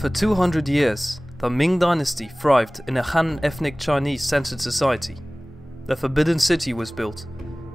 For 200 years, the Ming dynasty thrived in a Han ethnic Chinese centered society. The Forbidden City was built,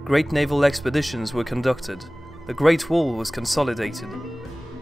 great naval expeditions were conducted, the Great Wall was consolidated.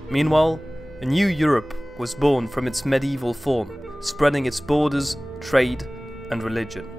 Meanwhile, a new Europe was born from its medieval form, spreading its borders, trade, and religion.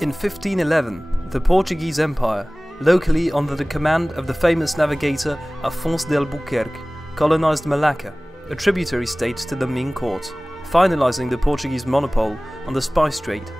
In 1511, the Portuguese Empire, locally under the command of the famous navigator Afonso de Albuquerque, colonized Malacca, a tributary state to the Ming court, finalizing the Portuguese monopole on the spice trade.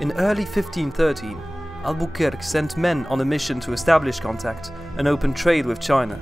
In early 1513, Albuquerque sent men on a mission to establish contact and open trade with China.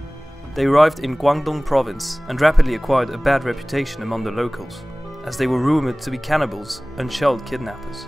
They arrived in Guangdong province and rapidly acquired a bad reputation among the locals, as they were rumored to be cannibals and child kidnappers.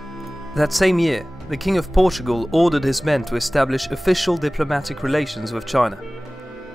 That same year, the King of Portugal ordered his men to establish official diplomatic relations with China.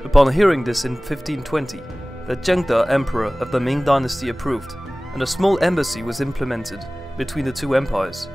Upon hearing this in 1520, the Zhengde Emperor of the Ming dynasty approved, and a small embassy was implemented between the two empires.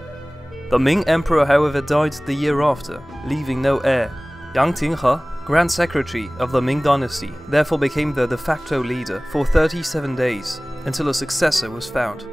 The Ming Emperor however died the year after, leaving no heir. Yang Tinghe, Grand Secretary of the Ming dynasty, therefore became the de facto leader for 37 days, until a successor was found.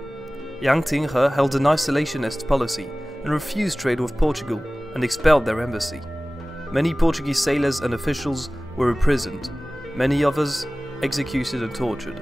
Yang Tinghe held an isolationist policy and refused trade with Portugal and expelled their embassy. Many Portuguese sailors and officials were imprisoned, many others executed and tortured.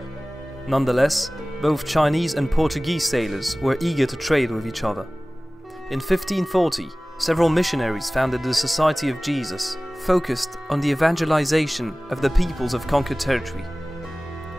Nonetheless, both Chinese and Portuguese sailors were eager to trade with each other. In 1540, several missionaries founded the Society of Jesus, focused on the evangelization of the peoples of conquered territory.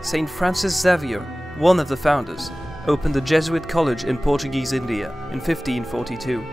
Saint Francis Xavier, one of the founders, opened a Jesuit college in Portuguese India in 1542.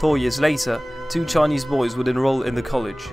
Four years later, two Chinese boys would enroll in the college.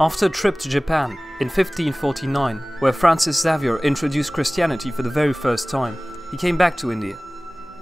After a trip to Japan in 1549, where Francis Xavier introduced Christianity for the very first time, he came back to India.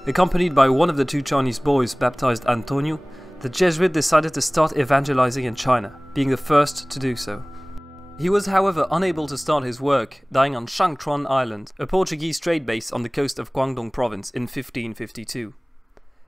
Accompanied by one of the two Chinese boys baptized Antonio, the Jesuit decided to start evangelizing in China, being the first to do so. He was however unable to start his work, dying on Shangchuan Island, a Portuguese trade base on the coast of Guangdong province in 1552.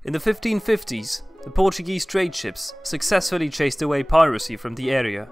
In the 1550s, the Portuguese trade ships successfully chased away piracy from the area.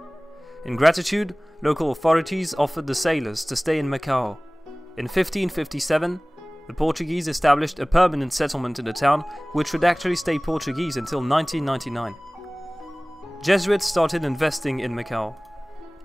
In gratitude, local authorities offered the sailors to stay in Macau. In 1557, the Portuguese established a permanent settlement in the town, which would actually stay Portuguese until 1999. Jesuits started investing in Macau.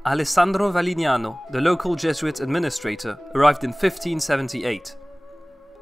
Alessandro Valignano, the local Jesuit administrator, arrived in 1578.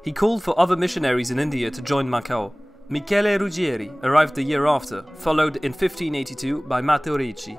He called for other missionaries in India to join Macau. Michele Ruggieri arrived the year after, followed in 1582 by Matteo Ricci.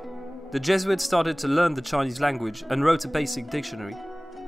The Jesuits started to learn the Chinese language and wrote a basic dictionary.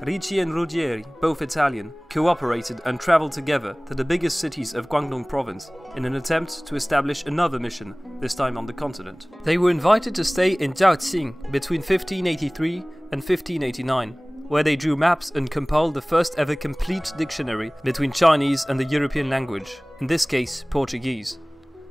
Ricci and Ruggieri, both Italian, cooperated and traveled together to the biggest cities of Guangdong province in an attempt to establish another mission, this time on the continent. They were invited to stay in Zhaoqing between 1583 and 1589, where they drew maps and compiled the first ever complete dictionary between Chinese and the European language, in this case Portuguese.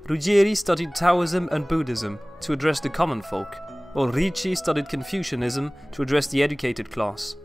Ruggieri studied Taoism and Buddhism to address the common folk, while Ricci studied Confucianism to address the educated class.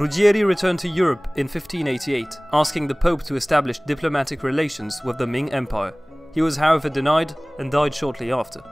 Ruggieri returned to Europe in 1588, asking the Pope to establish diplomatic relations with the Ming Empire. He was however denied and died shortly after.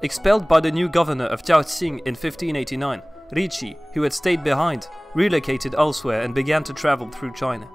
Expelled by the new governor of Zhaoqing in 1589, Ricci, who had stayed behind, relocated elsewhere and began to travel through China.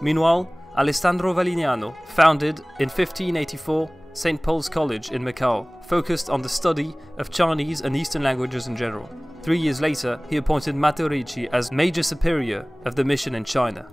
Meanwhile, Alessandro Valignano founded in 1584 St. Paul's College in Macau, focused on the study of Chinese and Eastern languages in general. Three years later, he appointed Matteo Ricci as Major Superior of the mission in China.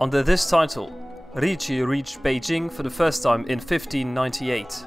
Under this title, Ricci reached Beijing for the first time in 1598.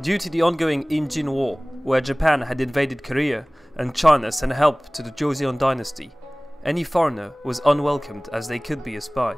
Due to the ongoing Imjin War, where Japan had invaded Korea and China sent help to the Joseon dynasty, any foreigner was unwelcomed as they could be a spy.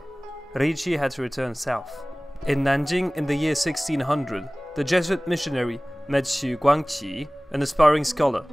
Ricci had to return south. In Nanjing in the year 1600, the Jesuit missionary met Xu Guangqi, an aspiring scholar.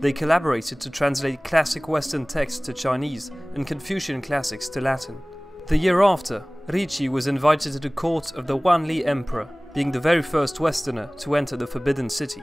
They collaborated to translate classic Western texts to Chinese and Confucian classics to Latin. The year after, Ricci was invited to the court of the Wanli Emperor, being the very first Westerner to enter the Forbidden City.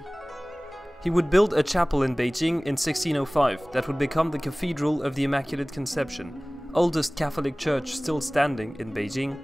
He would build a chapel in Beijing in 1605 that would become the Cathedral of the Immaculate Conception, oldest Catholic church still standing in Beijing.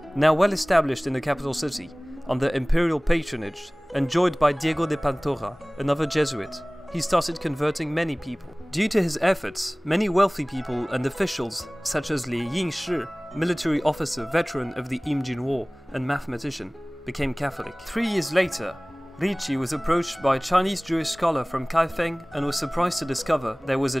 Now well established in the capital city, under imperial patronage, and joined by Diego de Pantoja, another Jesuit, he started converting many people. Due to his efforts, many wealthy people and officials, such as Li Yingshi, military officer veteran of the Imjin War and mathematician, became Catholic. Three years later, Ricci was approached by a Chinese Jewish scholar from Kaifeng and was surprised to discover there was a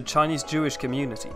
Chinese Jewish community.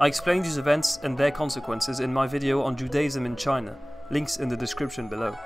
I explained these events and their consequences in my video on Judaism in China, links in the description below.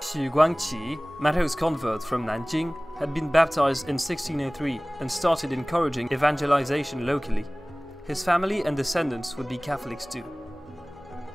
Xu Guangqi, Matteo's convert from Nanjing, had been baptized in 1603 and started encouraging evangelization locally. His family and descendants would be Catholics too.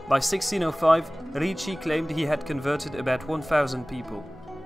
By 1605, Ricci claimed he had converted about 1,000 people.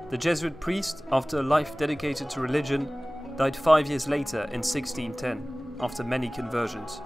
The Jesuit priest, after a life dedicated to religion, died five years later in 1610, after many conversions.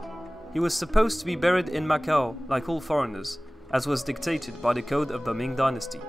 He was supposed to be buried in Macau, like all foreigners, as was dictated by the code of the Ming dynasty.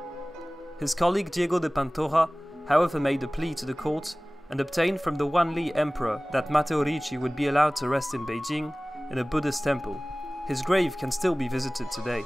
His colleague Diego de Pantoja, however, made a plea to the court and obtained from the Wanli emperor that Matteo Ricci would be allowed to rest in Beijing in a Buddhist temple. His grave can still be visited today.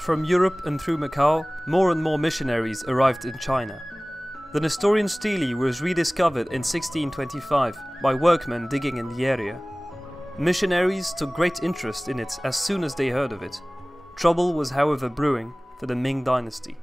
From Europe and through Macau, more and more missionaries arrived in China. The Nestorian stele was rediscovered in 1625 by workmen digging in the area. Missionaries took great interest in it as soon as they heard of it. Trouble was however brewing for the Ming dynasty.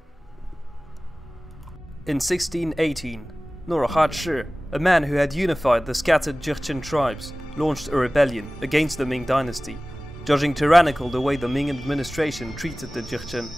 In 1618, Nurhaci, a man who had unified the scattered Jurchen tribes, launched a rebellion against the Ming dynasty, judging tyrannical the way the Ming administration treated the Jurchen.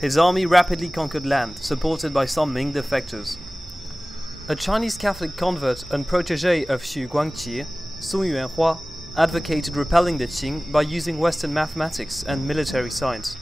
His army rapidly conquered land, supported by some Ming defectors. A Chinese Catholic convert and protege of Xu Guangqi, Sun Yuanhua, advocated repelling the Qing by using Western mathematics and military science.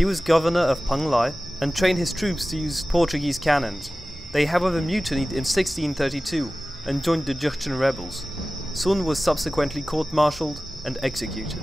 He was governor of Penglai and trained his troops to use Portuguese cannons. They however mutinied in 1632 and joined the Jurchen rebels. Sun was subsequently court-martialed and executed.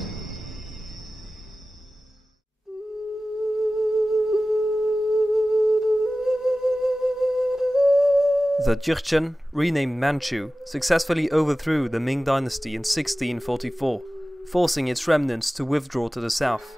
The Jurchen, renamed Manchu, successfully overthrew the Ming dynasty in 1644, forcing its remnants to withdraw to the south.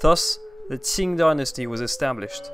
Thus, the Qing dynasty was established.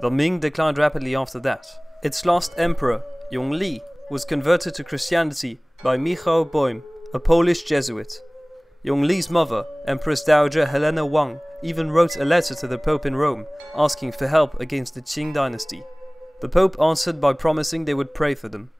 The Ming declined rapidly after that. Its last emperor, Yongli, was converted to Christianity by Michał Boym, a Polish Jesuit. Yongli's mother, Empress Dowager Helena Wang, even wrote a letter to the Pope in Rome asking for help against the Qing dynasty. The Pope answered by promising they would pray for them.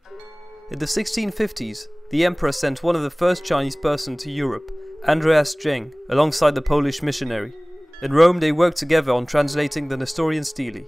In the 1650s, the Emperor sent one of the first Chinese persons to Europe, Andreas Zheng, alongside the Polish missionary. In Rome they worked together on translating the Nestorian stele.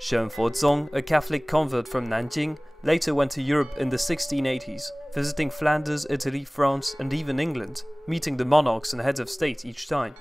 Shen Fuzong, a Catholic convert from Nanjing, later went to Europe in the 1680s, visiting Flanders, Italy, France and even England, meeting the monarchs and heads of state each time.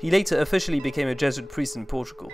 He later officially became a Jesuit priest in Portugal.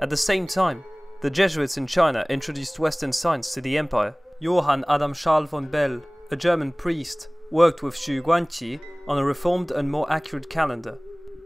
At the same time, the Jesuits in China introduced Western science to the empire. Johann Adam Schall von Bell, a German priest, worked with Xu Guangqi on a reformed and more accurate calendar,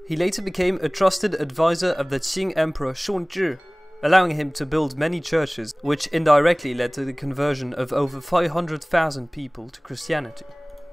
he later became a trusted advisor of the Qing Emperor Shunzhi, allowing him to build many churches, which indirectly led to the conversion of over 500,000 people to Christianity.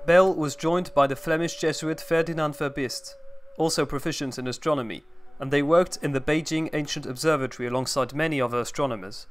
Bell was joined by the Flemish Jesuit Ferdinand Verbiest, also proficient in astronomy, and they worked in the Beijing Ancient Observatory alongside many other astronomers.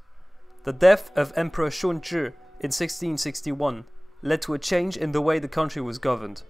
The death of Emperor Shunzhi in 1661 led to a change in the way the country was governed.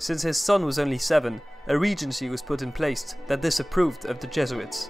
Since his son was only seven, a regency was put in place that disapproved of the Jesuits.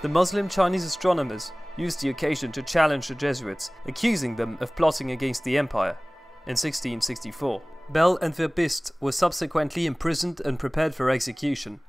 The Muslim Chinese astronomers used the occasion to challenge the Jesuits, accusing them of plotting against the empire. In 1664, Bell and Verbiest were subsequently imprisoned and prepared for execution.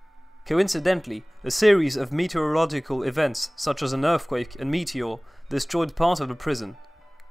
Coincidentally, a series of meteorological events, such as an earthquake and meteor, destroyed part of the prison.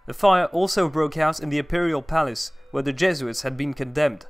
A fire also broke out in the imperial palace, where the Jesuits had been condemned.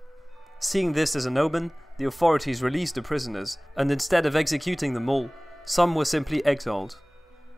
Seeing this as an omen, the authorities released the prisoners, and instead of executing them all, some were simply exiled.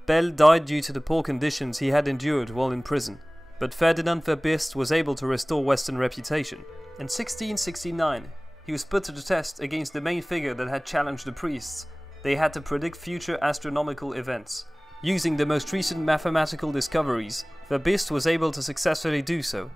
Bell died due to the poor conditions he had endured while in prison, but Ferdinand Verbiest was able to restore Western reputation. In 1669, he was put to the test against the main figure that had challenged the priests. They had to predict future astronomical events. Using the most recent mathematical discoveries, Verbiest was able to successfully do so,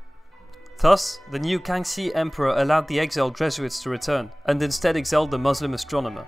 Thus, the new Kangxi emperor allowed the exiled Jesuits to return, and instead exiled the Muslim astronomer.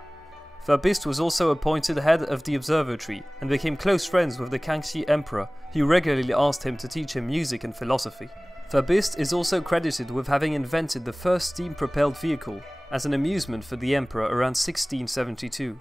Verbiest was also appointed head of the observatory and became close friends with the Kangxi emperor, who regularly asked him to teach him music and philosophy. Verbiest is also credited with having invented the first steam-propelled vehicle as an amusement for the emperor around 1672.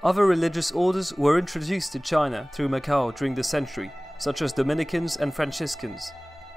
Other religious orders were introduced to China through Macau during the century, such as Dominicans and Franciscans.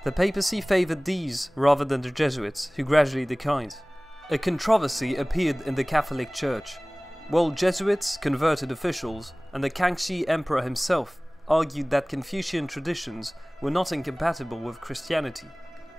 The papacy favoured these rather than the Jesuits, who gradually declined. A controversy appeared in the Catholic Church. While Jesuits converted officials, and the Kangxi emperor himself argued that Confucian traditions were not incompatible with Christianity.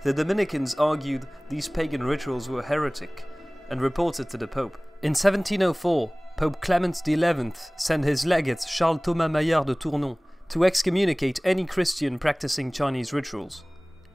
The Dominicans argued these pagan rituals were heretic and reported to the Pope. In 1704, Pope Clement XI sent his legate Charles Thomas Maillard de Tournon to excommunicate any Christian practicing Chinese rituals.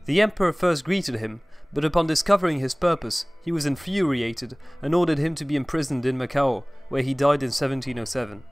The emperor first greeted him, but upon discovering his purpose, he was infuriated and ordered him to be imprisoned in Macau, where he died in 1707.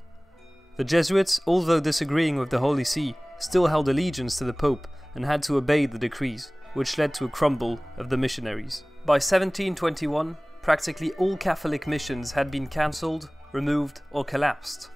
The Jesuits, although disagreeing with the Holy See, still held allegiance to the Pope and had to obey the decrees, which led to a crumble of the missionaries. By 1721, practically all Catholic missions had been cancelled, removed, or collapsed.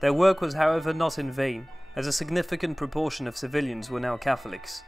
Their work was, however, not in vain, as a significant proportion of civilians were now Catholics.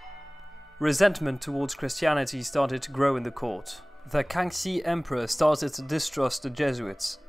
Resentment towards Christianity started to grow in the court. The Kangxi emperor started to distrust the Jesuits.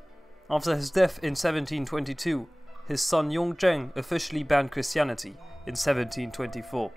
After his death in 1722, his son Yongzheng officially banned Christianity in 1724.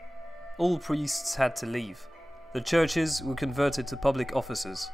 All priests had to leave. The churches were converted to public offices.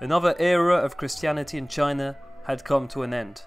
Another era of Christianity in China had come to an end.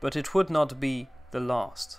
But it would not be the last.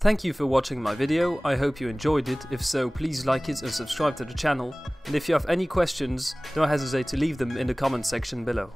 Thank you for watching my video, I hope you enjoyed it, if so please like it and subscribe to the channel, and if you have any questions don't hesitate to leave them in the comment section below.